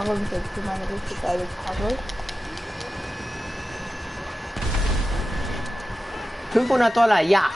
Karre ist jetzt hier meine richtig geile Karre. 500 Dollar, ja.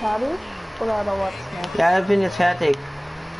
Fertig? Oder dauert es noch? Ja, ich bin jetzt fertig.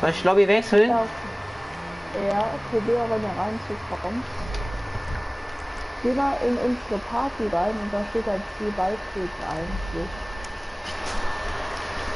Soll ich Lobby wechseln? Ja, okay. Ja, probier aber mal reinzukommen. Geh mal in unsere Party rein und da steht ein Ziel Beitritt eigentlich.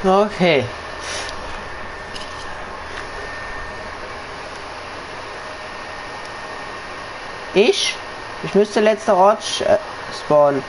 Okay. Ich? Ich müsste letzter Ort äh, spawnen.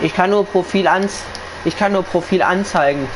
Ich kann nur Profil ans ich kann nur Profil anzeigen.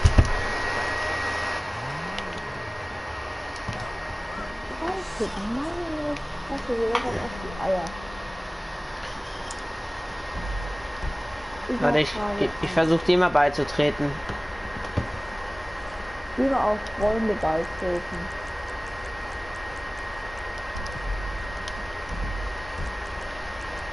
Warte, ich, ich, ich versuche dir mal beizutreten. Lieber auf Freunde beitreten.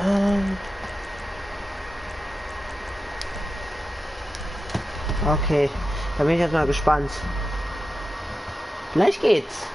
Ähm. Okay, da bin ich jetzt mal gespannt. Vielleicht geht's.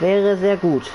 Wäre sehr gut.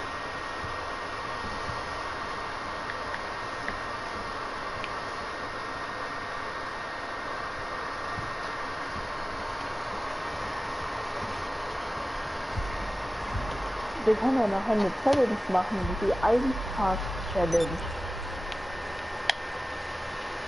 Wir können ja nachher eine Challenge machen, die Einfahrt-Challenge.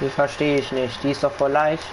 Die verstehe ich nicht. Die ist doch voll leicht.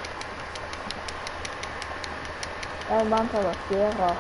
Er meinte aber schwerer.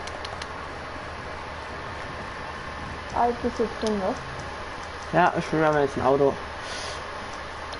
Als bist du drin, ne? Ja, ich bin aber jetzt ein Auto.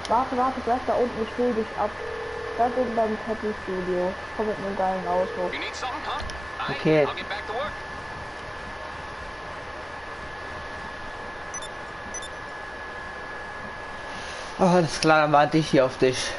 Warte, warte, bleib da unten, ich hol dich ab. Bleib in beim Happy Studio. Komm mit einem geilen Auto. You need something, huh? Fine, Okay. I'll get back to work. Oh, alles klar, dann warte ich hier auf dich.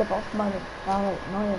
Hab auch meine gerade neue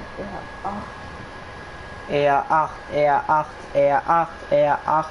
R8. R8, R8, R8, R8.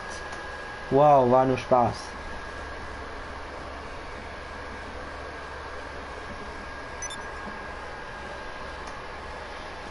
Wow, war nur Spaß.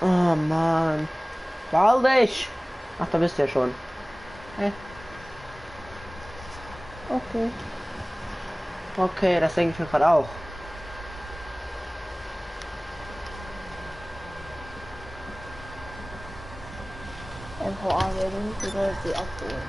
Oh Mann. Beeil dich! Ach, da bist du ja schon. Hä? Okay. Okay, das denke ich mir gerade auch. MVA werden, wir sollen sie abholen.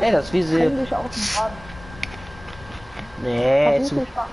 Ey, das ist wie sie. Häng dich außen dran. Nee, Versuch zum, dich mal.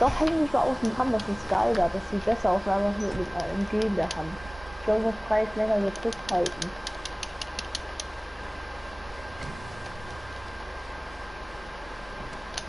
Doch, häng dich mal außen dran, das ist geiler. Das sieht besser aus, wenn man mit, mit einem G in der Hand. Ich glaube, das reicht länger gedrückt halten.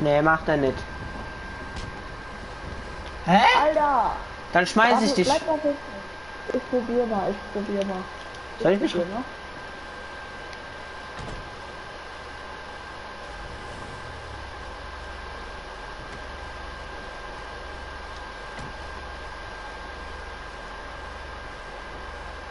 nee, macht er nicht. Hä? Alter! Dann schmeiß ich dich. Ich probier mal, ich probier mal. Soll ich mich? probier mal.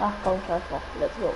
Ach komm, scheiß drauf, let's go.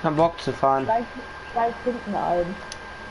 Kein Bock zu fahren. Steig, steig hinten ein.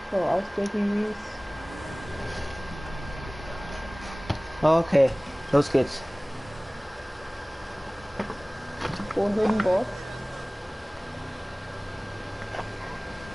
So, aus der Gewiss. Okay, los geht's. Wohin, Boss?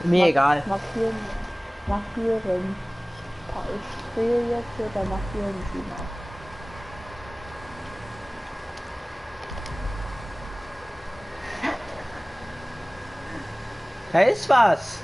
Mir egal. Markieren. Markieren. Ich drehe jetzt hier, dann markieren Sie mal. Da ist was.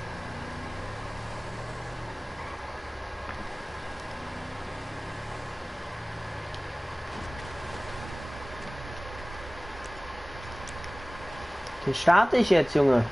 Den starte ich jetzt, Junge.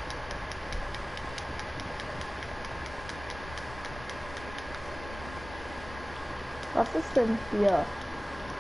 Was ist denn hier?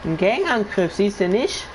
Ein Gangangriff, siehst du nicht?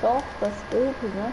Doch, das Rote, ne?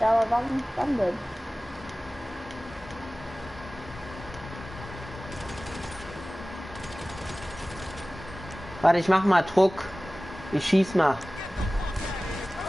Ja, aber wann, wann denn? Warte, ich mach mal Druck. Ich schieß mal.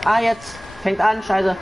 Ah, jetzt fängt an, scheiße.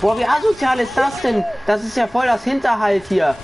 Boah, wie asozial ist das denn? Das ist ja voll das Hinterhalt hier.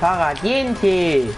Paradiente.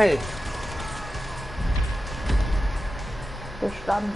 Ey, Bestanden.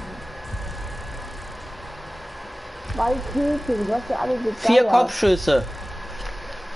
Zwei Kills, du hast ja alle gegeiert. vier Kopfschüsse.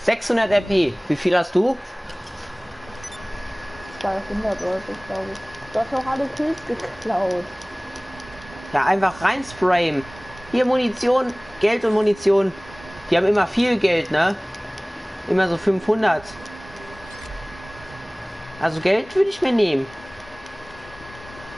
600 RP. Wie viel hast du? 200 Euro, glaube ich. Du hast auch alle Kills geklaut. Ja, einfach reinsprayen. Hier Munition, Geld und Munition. Die haben immer viel Geld, ne? Immer so 500. Also Geld würde ich mir nehmen.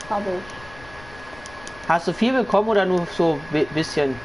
Habe ich. Hast du viel bekommen oder nur so bi- bisschen?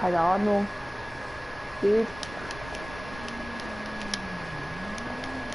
Keine Ahnung. Geht.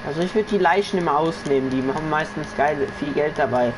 Also ich würde die Leichen immer ausnehmen. Die haben meistens geil, viel Geld dabei.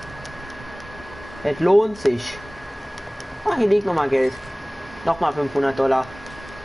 Es lohnt sich. Ach, hier liegt nochmal Geld. Nochmal 500 Dollar.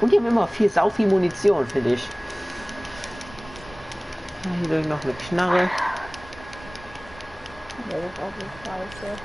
Und die haben immer viel, sau viel Munition, finde ich. Ah, Hier liegt noch eine Knarre. Ja, das ist auch nicht scheiße.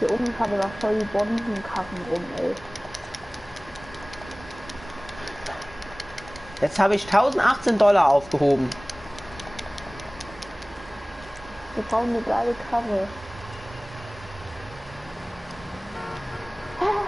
Hier oben habe ich noch voll die Bombenkacken rum, ey. Jetzt habe ich 1018 Dollar aufgehoben. Wir brauchen eine geile Karre. Ah,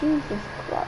Jesus Christ.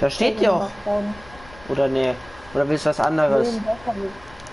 Da steht ja auch. Oder nee. Oder willst du was anderes? Nee.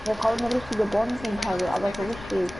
Wir brauchen eine richtige Bonzenkarre, aber so richtig.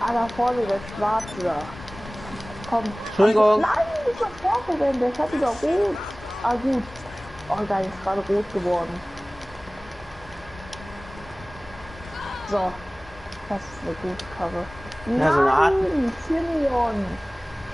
Ah, da vorne der Schwarze da. Komm. Entschuldigung. Nein, nicht so vorne, denn der hat wieder rot. Ah, gut. Oh, da ist gerade rot geworden. So. Das ist eine gute Karre. Ja, so eine Art- Nein, Simeon.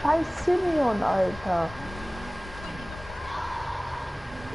Scheiß Simeon, Alter.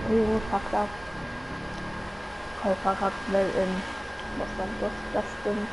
Oh, fuck up. Käufer hat schnell in. Was dann das, das stimmt.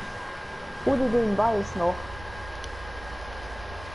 Hol dir den Weiß noch.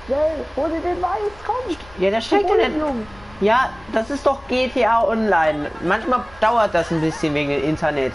Schnell, hol dir den Weiß, komm! Ja, der steckt ja nicht. Junge. Ja, das ist doch GTA Online. Manchmal dauert das ein bisschen wegen dem Internet.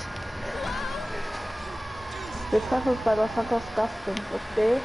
Wir treffen uns bei Los Santos Customs, okay?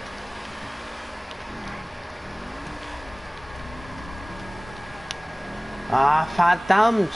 Ah, verdammt.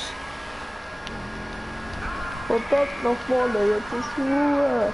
Verdammt nach vorne, jetzt ist Ruhe.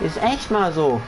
Ist echt mal so.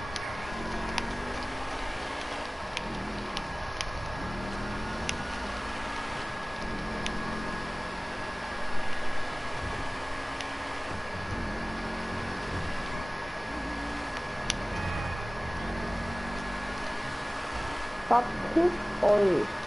Verpisst euch.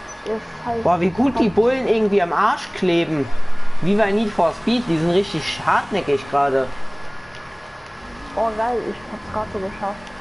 Boah, wie gut die Bullen irgendwie am Arsch kleben. Wie bei Need for Speed, die sind richtig hartnäckig gerade. Oh geil, ich hab's gerade so geschafft.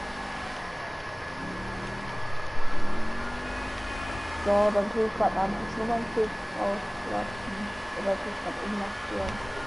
So, dann tue ich gerade ein anderes Nummernschild auslassen. Oder tue ich gerade ummaskieren.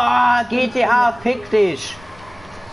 Ah, GTA, fick dich.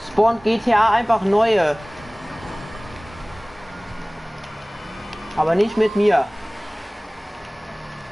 Spawnt GTA einfach neue. Aber nicht mit mir.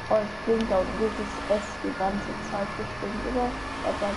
Oh, es blinkt auch dieses S die ganze Zeit bestimmt, oder? Aber.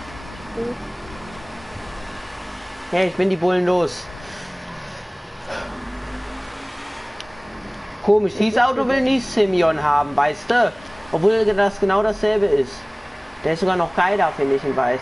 Hey, ich bin die Bullen los. Komisch, dieses Auto will nicht Simeon haben, weißt du? Obwohl das genau dasselbe ist. Der ist sogar noch geiler, finde ich, in weiß.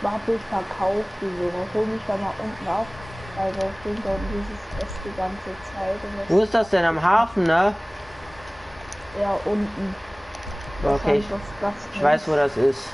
Warte, ich verkaufe die sogar. Hol mich da mal unten ab. Weil wir stehen dort dieses Essen die ganze Zeit. Das Wo ist das denn? Am Hafen, ne? eher unten. Okay, ich, Das ich weiß, wo das ist.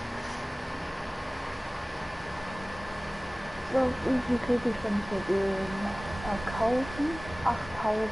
So, wie viel kriege ich für den Verkaufen? 8000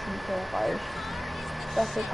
erreicht. Das. Das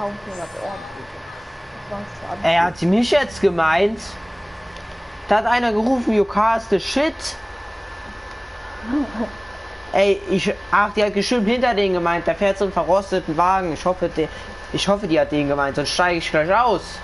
war's an. Er hat mich jetzt gemeint. Da hat einer gerufen, you cast the shit. Ey, ich, ach, die hat bestimmt hinter den gemeint, da fährt so einen verrosteten Wagen. Ich hoffe, die, ich hoffe, die hat den gemeint, sonst steige ich gleich aus.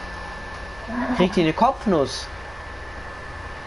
Kriegt die eine Kopfnuss.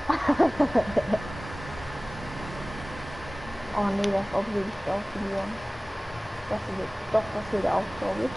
Oh nee, das Auto will ich auch verlieren. Das will, doch, das will er auch, glaube ich.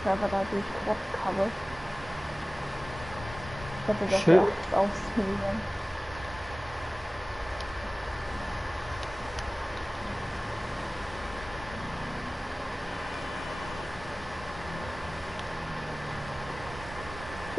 Ich einfach da durch Schrottkarre. Ich hätte das Schön. ja auch auszuliefern.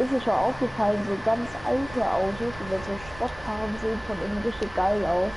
Ist es schon aufgefallen, so ganz alte Autos, die wir so Schrottkarren sehen, von innen richtig geil aus.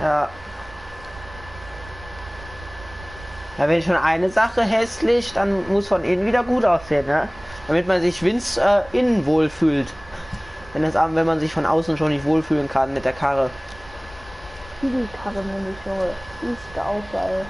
Ja. Ja, wenn schon eine Sache hässlich, dann muss von innen wieder gut aussehen, ne? Damit man sich Winz äh, innen wohlfühlt. Wenn, das, wenn man sich von außen schon nicht wohlfühlen kann mit der Karre. Die Karre nämlich, Junge. Die ist auch geil.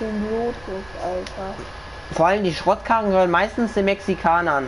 Lotus, Alter. Vor allem die Schrottkarren gehören meistens den Mexikanern.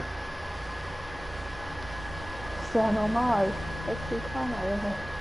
Ist ja normal. Mexikaner, Junge.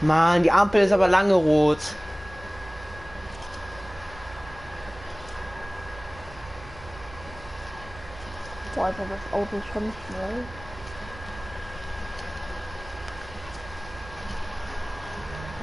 Mann, die Ampel ist aber lange rot. Boah, Alter, das Auto ist schon schnell.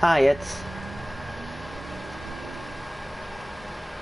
Ah, jetzt.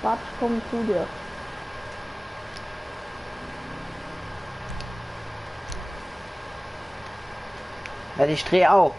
Warte, ich komme zu dir. Ja, ich drehe auch.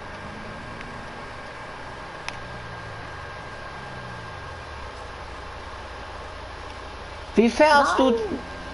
Wie fährst du?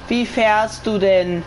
Wie fährst du denn?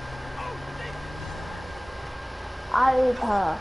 Alter!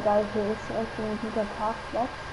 Geil, hier ist echt ein guter Parkplatz.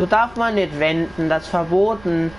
So darf man nicht wenden, das ist verboten.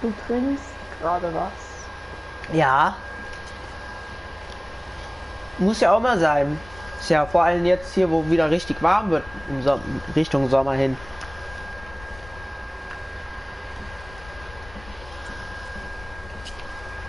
Du trinkst gerade was. Ja. Muss ja auch mal sein. Ist ja vor allem jetzt hier, wo wieder richtig warm wird, Richtung Sommer hin.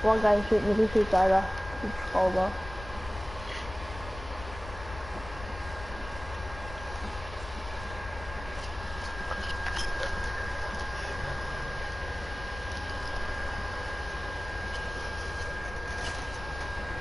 Boah geil, steht ein richtig geiler Hubschrauber.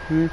Hm.